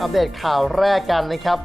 อัปเดตข่าวแรกกันนะครับ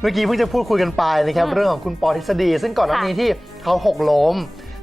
เมื่อกี้เพิ่งจะพูดคุยกันไปนะครับ เรื่องของคุณปอทฤษฎี ซึ่งก่อนหน้านี้ที่เขาหกล้ม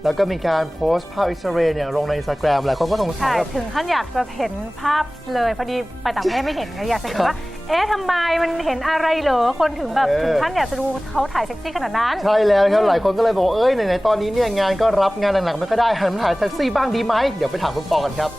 แล้วก็มีการโพสต์ภาพอิสราเอลเนี่ยลงในอินสตาแกรมหลายคนก็สงสัใช่ยว่าถึงขั้นอยากจะเห็นภาพเลยพอดีไปต่างประเทศไม่เห็นไงอยากจะเห็นว่า เอ๊ะทำไมมันเห็นอะไรเหรอคนถึงแบบเออ ถึงขั้นอยากจะดูเขาถ่ายเซ็กซี่ขนาดนั้น ใช่แล้วนะครับ หลายคนก็เลยบอกว่าเอ้ยไหนๆตอนนี้เนี่ยงานก็รับงานหนักๆมันก็ได้หันมาถ่ายแท็กซี่บ้างดีไหมเดี๋ยวไปถามคุณปอกันครับ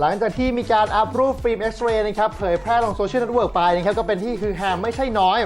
หลังจากที่มีการอัพรูปฟิล์มเอ็กซเรย์นะครับเผยแพร่ลงโซเชียลเน็ตเวิร์กไปนะครับก็เป็นที่คือฮาไม่ใช่น้อย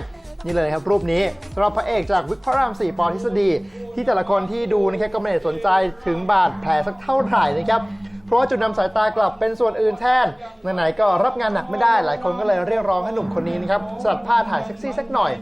นี่เลยครับรูปนี้สำหรับพระเอกจากวิกพระรามสีปอทฤษฎี ที่แต่ละคนที่ดูนะครับก็ไม่ได้สนใจถึงบาดแผลสักเท่าไหร่นะครับ เพราะว่าจุดนำสายตากลับเป็นส่วนอื่นแทนไหนๆก็รับงานหนักไม่ได้หลายคนก็เลยเรียกร้องให้หนุ่มคนนี้นะครับสลัดผ้าถ่ายเซ็กซี่สักหน่อย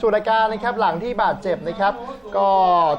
ส่วนอาการนะครับหลังที่บาดเจ็บนะครับ ก็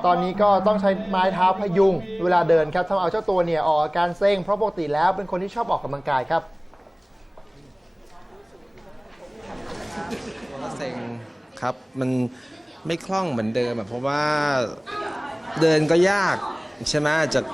ตอนนี้ก็ต้องใช้ไม้เท้าพยุง เวลาเดินครับทำเอาเจ้าตัวเนี่ยออกอาการเซ็งเพราะปกติแล้วเป็นคนที่ชอบออกกำลังกายครับเซ็งครับมันไม่คล่องเหมือนเดิมอะเพราะว่าเดินก็ยากใช่ไหมจาก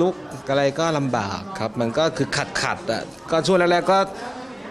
ลุกอะไรก็ลำบากครับ มันก็คือขัดขัดๆอะก็ช่วงแรกๆก็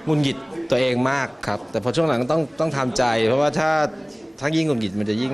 หงุนหงิดตัวเองมากครับ แต่พอช่วงหลังต้องต้องทำใจ เพราะว่าถ้าถ้ายิ่งหงุนหงิดมันจะยิ่ง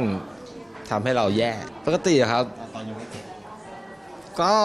ทำให้เราแย่ปกติอะครับ ก็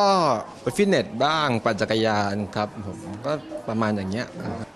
ไปฟิตเนสบ้างปั่นจักรยานครับผมก็ประมาณอย่างเงี้ย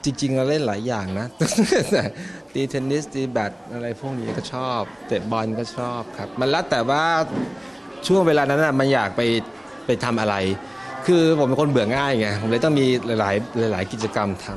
จริงๆเราเล่นหลายอย่างนะ ตีเทนนิสตีแบดอะไรพวกนี้ก็ชอบ เตะบอลก็ชอบครับ มันแล้วแต่ว่าช่วงเวลานั้นน่ะมันอยากไป ไปทำอะไร คือผมเป็นคนเบื่อง่ายไงผมเลยต้องมีหลายๆหลาย ๆ กิจกรรมทำ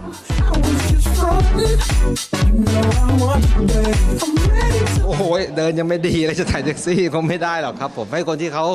โอ้โหเดินยังไม่ดีเลยจะถ่ายแท็กซี่คงไม่ได้หรอกครับ ผมให้คนที่เขา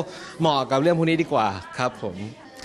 เหมาะกับเรื่องพวกนี้ดีกว่าครับ ผม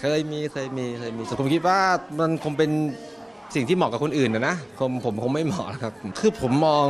เคยมีเคยมีเคยมีแต่ผมคิดว่ามันคงเป็นสิ่งที่เหมาะกับคนอื่นนะนะผมผมคงไม่เหมาะครับ คือผมมอง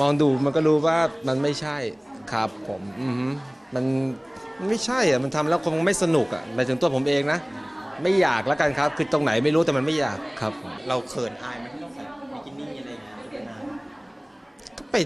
มองดูมันก็รู้ว่ามันไม่ใช่ครับผมมัน มันไม่ใช่อะมันทำแล้วคงไม่สนุกอะหมายถึงตัวผมเองนะ ไม่อยากแล้วกันครับ คือตรงไหนไม่รู้แต่มันไม่อยากครับเราเขินอายไหมที่ต้องใส่บิกินี่อะไรอย่างเงี้ยไปนานก็ไป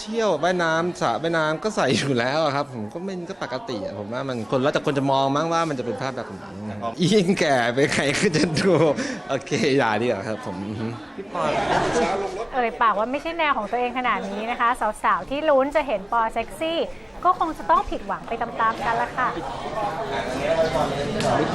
เที่ยวว่ายน้ำสระว่ายน้ำก็ใส่อยู่แล้วอะครับ ผมก็ไม่ก็ปกติอะผมว่ามันคนแล้วแต่คนจะมองมั้งว่ามันจะเป็นภาพแบบไหนยิ่งแก่ไปใครก็จะดูโอเคอย่าดีกว่าครับผมอือฮึ พี่ปอนเอ่ยปากว่าไม่ใช่แนวของตัวเองขนาดนี้นะคะ สาวๆ ที่ลุ้นจะเห็นปอเซ็กซี่ ก็คงจะต้องผิดหวังไปตามๆกันละค่ะ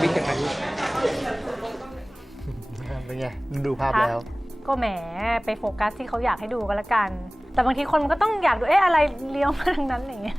บิ๊กยังไงเป็นไงดูภาพแล้ว ก็แหมไปโฟกัสที่เขาอยากให้ดูก็แล้วกัน แต่บางทีคนมันก็ต้องอยากดูเอ๊ะอะไรเลี้ยวมาทางนั้นอะไรอย่างเงี้ย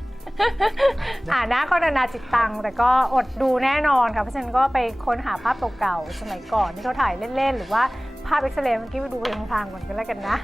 อ่านะก็นานาจิตตัง แต่ก็อดดูแน่นอนค่ะเพราะฉะนั้นก็ไปค้นหาภาพเก่าๆสมัยก่อนที่เขาถ่ายเล่นๆ หรือว่าภาพเอ็กซเรย์เมื่อกี้ไปดูเพลงพลางๆก่อนก็แล้วกันนะ